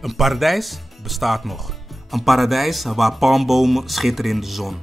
Een paradijs bestaat nog. Een paradijs waar palmbomen schitteren in de zon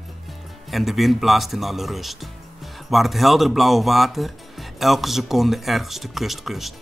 en de wind blaast in alle rust. Waar het helder blauwe water elke seconde ergens de kust kust.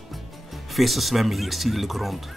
Vissen zwemmen hier sierlijk rond.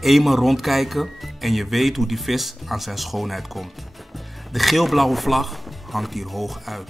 Eenmaal rondkijken en je weet hoe die vis aan zijn schoonheid komt. De geelblauwe vlag hangt hier hoog uit.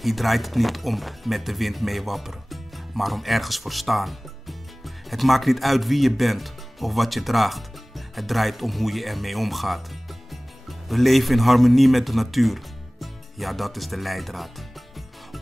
Hier draait het niet om met de wind meewapperen, maar om ergens voor staan. Het maakt niet uit wie je bent of wat je draagt. Het draait om hoe je ermee omgaat. We leven in harmonie met de natuur. Ja, dat is de leidraad.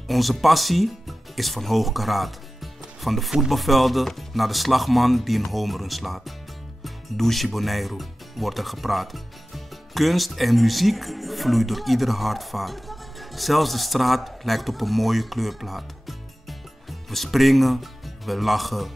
Onze passie is van hoog karaat. Van de voetbalvelden naar de slagman die een homerun slaat. Douche Bonaire wordt er gepraat. Kunst en muziek vloeit door iedere hartvaart. Zelfs de straat lijkt op een mooie kleurplaat. We springen, we lachen,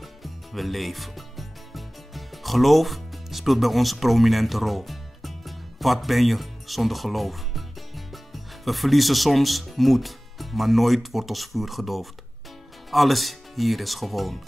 we leven. Geloof speelt bij ons een prominente rol. Wat ben je zonder geloof? We verliezen soms moed, maar nooit wordt ons vuur gedoofd. Alles hier is gewoon.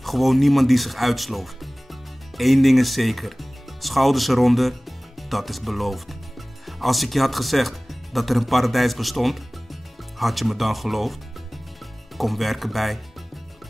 Gewoon niemand die zich uitslooft. Eén ding is zeker: schouders eronder, dat is beloofd. Als ik je had gezegd dat er een paradijs bestond, had je me dan geloofd? Kom werken bij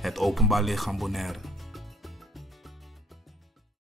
het Openbaar Lichaam Bonaire.